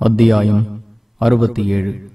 அத்தியாயம் அறுபத்தி ஏழு.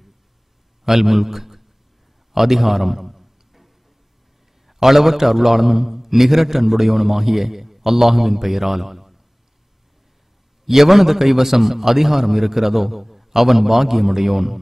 அல் முல்க் அதிகாரம். அளவற்ற அருளாளனும் நிகரட்ட அன்புடையவனுமாகிய அல்லாஹுவின் பெயரால். எவனது கைவசம் அதிகாரம் இருக்கிறதோ அவன் பாகியமுடையோன்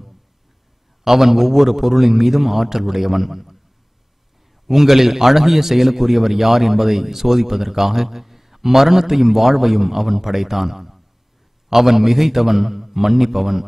அவன் ஒவ்வொரு பொருளின் மீதும் ஆற்றல் உடையவன். உங்களில் அழகிய செயலுக்குரியவர் யார் என்பதை சோதிப்பதற்காக மரணத்தையும் வாழ்வையும் அவன் படைத்தான். அவன் மிகைத்தவன் மன்னிப்பவன்.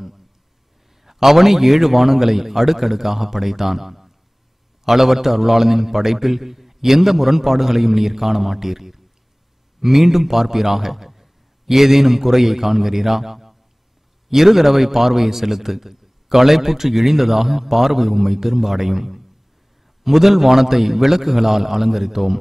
அவனை ஏழு வானங்களை அடுக்கடுக்காக படைத்தான். அளவற்ற அருளாளனின் படைப்பில் எந்த முரண்பாடுகளையும் நீர் காண மாட்டீர் மீண்டும் பார்ப்பீராக ஏதேனும் குறையை காண்கிறீரா? இரு தடவை பார்வையை செலுத்து களைப்புற்று இழிந்ததாக பார்வை உண்மை திரும்ப அடையும். முதல் வானத்தை விளக்குகளால் அலங்கரித்தோம்.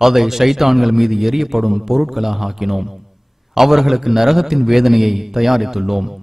அதை ஷைத்தான்கள் மீது எரியப்படும் பொருட்களாக ஆக்கினோம். அவர்களுக்கு நரகத்தின் வேதனையை தயாரித்துள்ளோம்.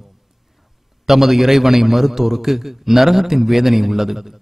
தமது இறைவனை மறுத்தோருக்கு நரகத்தின் வேதனை உள்ளது.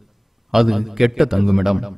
அது கெட்ட தங்குமிடம்.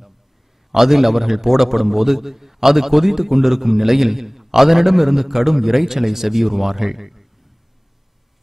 அதில் அவர்கள் போடப்படும் போது அது கொதித்துக் கொண்டிருக்கும் நிலையில் அதனிடமிருந்து கடும் இறைச்சலை செவியுறுவார்கள்.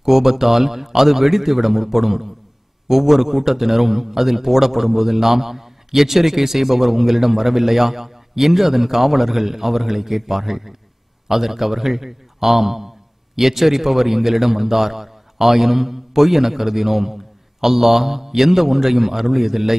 கோபத்தால் அது வெடித்துவிட முற்படும். ஒவ்வொரு கூட்டத்தினரும் அதில் போடப்படும் போதெல்லாம் எச்சரிக்கை செய்பவர் உங்களிடம் வரவில்லையா? என்று அதன் காவலர்கள் அவர்களை கேட்பார்கள். அதற்கு அவர்கள் ஆம் எச்சரிப்பவர் எங்களிடம் வந்தார். ஆயினும் பொய் என கருதினோம். அல்லாஹ் எந்த ஒன்றையும் அருளியதில்லை.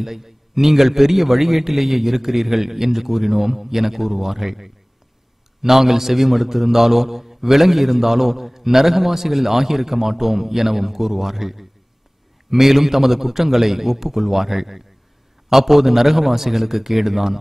நீங்கள் பெரிய வழிகேட்டிலேயே இருக்கிறீர்கள் என்று கூறினோம் என கூறுவார்கள். நாங்கள் செவிமடுத்திருந்தாலோ விளங்கி இருந்தாலோ நரகவாசிகளில் ஆகியிருக்க மாட்டோம் எனவும் கூறுவார்கள். மேலும் தமது குற்றங்களை ஒப்புக்கொள்வார்கள். அப்போது நரகவாசிகளுக்கு கேடுதான்.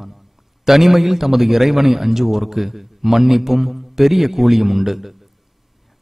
தனிமையில் தமது இறைவனை அஞ்சுவோருக்கு மன்னிப்பும் பெரிய கூலியும் உண்டு.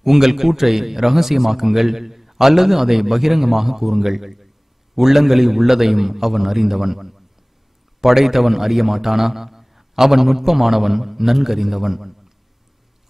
உங்கள் கூற்றை ரகசியமாக்குங்கள் அல்லது அதை பகிரங்கமாக கூறுங்கள். உள்ளங்களில் உள்ளதையும் அவன் அறிந்தவன். படைத்தவன் அறிய மாட்டானா? அவன் நுட்பமானவன் நன்கறிந்தவன்.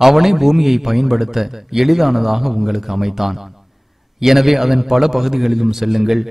அவனே பூமியை பயன்படுத்த எளிதானதாக உங்களுக்கு அமைத்தான். எனவே அதன் பல பகுதிகளிலும் செல்லுங்கள்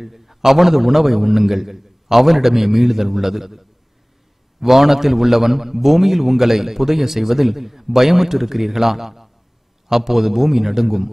அவனது உணவை உண்ணுங்கள் அவனிடமே மீளுதல் உள்ளது. வானத்தில் உள்ளவன் பூமியில் உங்களை புதைய செய்வதில் பயமற்றிருக்கிறீர்களா? அப்போது பூமி நடுங்கும்.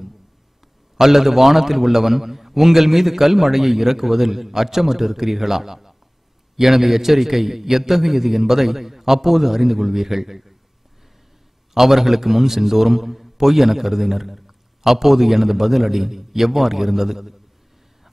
அல்லது வானத்தில் உள்ளவன் உங்கள் மீது கல் மழையை இறக்குவதில் அச்சமற்றிருக்கிறீர்களா? எனது எச்சரிக்கை எத்தகையது என்பதை அப்போது அறிந்து கொள்வீர்கள். அவர்களுக்கு முன் சென்றோரும் பொய் என கருதினர். அப்போது எனது பதிலடி எவ்வாறு இருந்தது?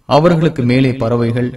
அவர்களுக்கு மேலே பறவைகள்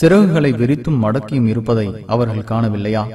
சிறகுகளை விரித்தும் மடக்கியும் இருப்பதை அவர்கள் காணவில்லையா?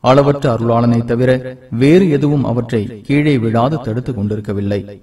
அளவற்ற அருளாளனை தவிர வேறு எதுவும் அவற்றை கீழே விழாது தடுத்துக் கொண்டிருக்கவில்லை.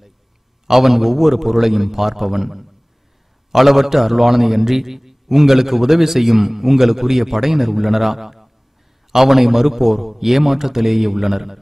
அவன் ஒவ்வொரு பொருளையும் பார்ப்பவன். அளவற்ற அருளாளனை அன்றி உங்களுக்கு உதவி செய்யும் உங்களுக்குரிய படையினர் உள்ளனரா? அவனை மறுப்போர் ஏமாற்றத்திலேயே உள்ளனர்.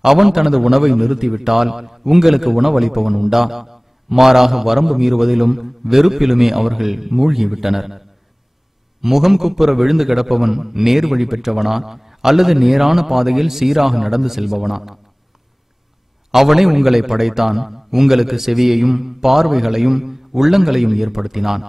அவன் தனது உணவை நிறுத்திவிட்டால் உங்களுக்கு உணவளிப்பவன் உண்டா? மாறாக வரம்பு மீறுவதிலும் வெறுப்பிலுமே அவர்கள் மூழ்கிவிட்டனர். முகம் குப்புற விழுந்து கிடப்பவன் நேர் வழி பெற்றவனா அல்லது நேரான பாதையில் சீராக நடந்து செல்பவனா? அவனே உங்களை படைத்தான் உங்களுக்கு செவியையும் பார்வைகளையும் உள்ளங்களையும் ஏற்படுத்தினான்.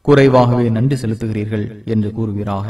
குறைவாகவே நன்றி செலுத்துகிறீர்கள் என்று கூறுவீராக.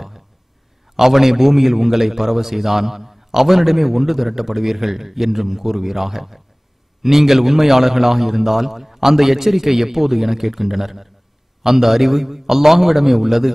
அவனே பூமியில் உங்களை பரவ செய்தான் அவனிடமே ஒன்று திரட்டப்படுவீர்கள் என்றும் கூறுவீராக. நீங்கள் உண்மையாளர்களாக இருந்தால் அந்த எச்சரிக்கை எப்போது என கேட்கின்றனர்? அந்த அறிவு அல்லாஹுவிடமே உள்ளது.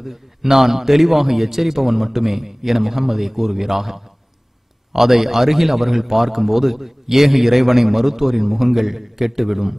நான் தெளிவாக எச்சரிப்பவன் மட்டுமே என முகம்மதை கூறுவீராக. அதை அருகில் அவர்கள் பார்க்கும்போது ஏக இறைவனை மருத்துவரின் முகங்கள் கெட்டுவிடும்.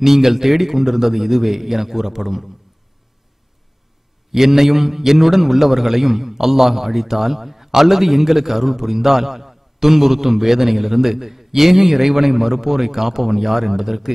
நீங்கள் தேடிக் கொண்டிருந்தது இதுவே என கூறப்படும். என்னையும் என்னுடன் உள்ளவர்களையும் அல்லாஹ் அழித்தால் அல்லது எங்களுக்கு அருள் புரிந்தால் துன்புறுத்தும் வேதனையிலிருந்து ஏக இறைவனை மறுப்போரை காப்பவன் யார் என்பதற்கு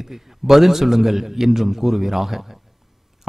பதில் சொல்லுங்கள் என்றும் கூறுவீராக.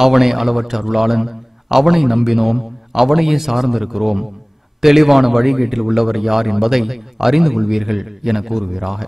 அவனை அளவற்ற அருளாளன். அவனை நம்பினோம். அவனையே சார்ந்திருக்கிறோம். தெளிவான வழிகேட்டில் உள்ளவர் யார் என்பதை அறிந்து கொள்வீர்கள் என கூறுவீராக.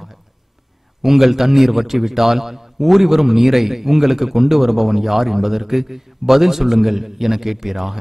உங்கள் தண்ணீர் வற்றிவிட்டால் ஊறி வரும் நீரை உங்களுக்கு கொண்டு வருபவன் யார் என்பதற்கு பதில் சொல்லுங்கள் என கேட்பீராக.